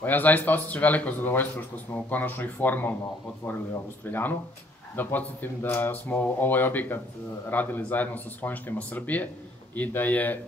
Pa ja zaista osjećam veliko zadovoljstvo što smo konačno i formalno otvorili ovu streljanu. Da podsjetim da smo ovaj objekat e, radili zajedno sa skloništima Srbije i da je e,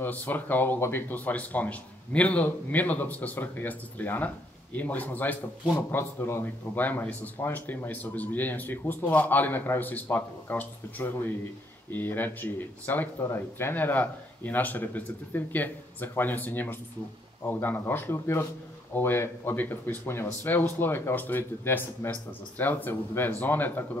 svrha ovog objekta u stvari sklonište. Mirno, mirnodopska svrha jeste streljana i imali smo zaista puno proceduralnih problema i sa skloništima i sa obezbiljenjem svih uslova, ali na kraju se isplatilo. Kao što ste čuli i, i reči selektora i trenera i naše reprezentativke, zahvaljujem se njima što su ovog dana došli u Pirot. Ovo je objekat koji ispunjava sve uslove, kao što vidite 10 mesta za strelce u dve zone, tako da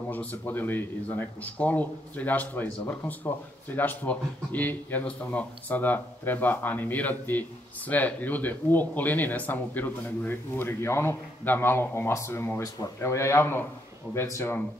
može da se podeli i za neku školu streljaštva i za vrhunsko streljaštvo i jednostavno sada treba animirati sve ljude u okolini, ne samo u Pirotu nego i u regionu, da malo omasujemo ovaj sport. Evo ja javno obećavam uh,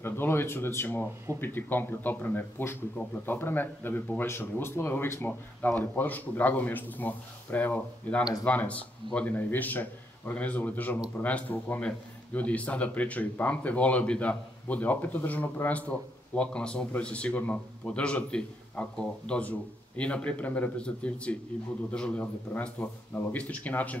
Raduloviću da ćemo kupiti komplet opreme, pušku i komplet opreme da bi poboljšali uslove. Uvijek smo davali podršku, drago mi je što smo pre evo 11-12 godina i više organizovali državno prvenstvo u kome ljudi i sada pričaju i pamte. Voleo bi da bude opet održano prvenstvo, lokalna samuprava će sigurno podržati ako dođu i na pripreme reprezentativci i budu održali ovde prvenstvo na logistički način,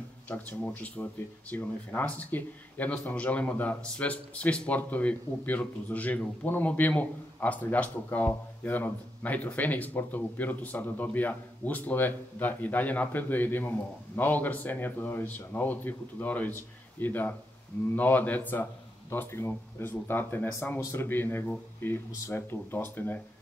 čak ćemo učestvovati sigurno i finansijski. Jednostavno želimo da sve, svi sportovi u Pirotu zažive u punom obimu, a streljaštvo kao jedan od najtrofejnijih sportova u Pirotu sada dobija uslove da i dalje napreduje i da imamo novog Arsenija Todorovića, novog Tihu Todorović i da nova deca dostignu rezultate ne samo u Srbiji, nego i u svetu dostojne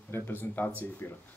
reprezentacije i Pirota.